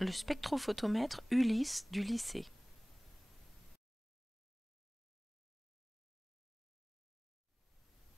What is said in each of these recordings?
Le spectrophotomètre Ulysse du lycée.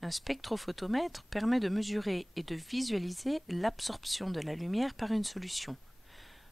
Un spectrophotomètre permet de mesurer et de visualiser l'absorption de la lumière par une solution.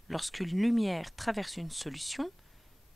Lorsqu'une lumière traverse une solution,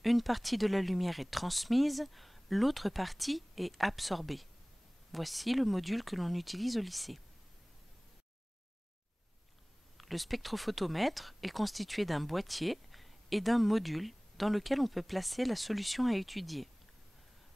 une partie de la lumière est transmise, l'autre partie est absorbée. Voici le module que l'on utilise au lycée. Le spectrophotomètre est constitué d'un boîtier et d'un module dans lequel on peut placer la solution à étudier.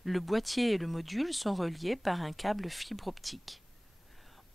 Le boîtier et le module sont reliés par un câble fibre optique.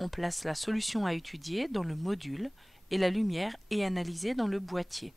On place la solution à étudier dans le module et la lumière est analysée dans le boîtier.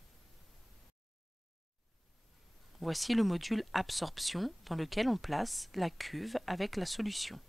Voici le module absorption dans lequel on place la cuve avec la solution.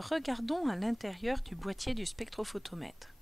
Regardons à l'intérieur du boîtier du spectrophotomètre.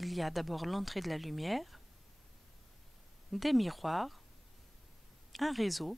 Il y a d'abord l'entrée de la lumière, des miroirs, un réseau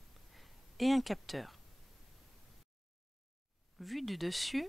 et un capteur. Vu du dessus,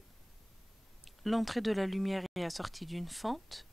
l'entrée de la lumière est assortie d'une fente,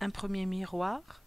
un premier miroir,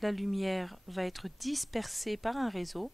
la lumière va être dispersée par un réseau,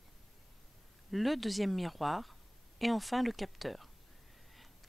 le deuxième miroir et enfin le capteur.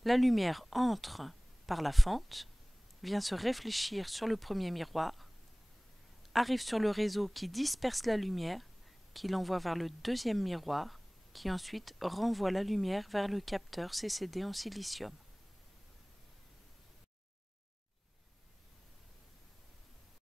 La lumière entre par la fente, vient se réfléchir sur le premier miroir, arrive sur le réseau qui disperse la lumière, qui l'envoie vers le deuxième miroir, qui ensuite renvoie la lumière vers le capteur CCD en silicium.